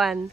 one.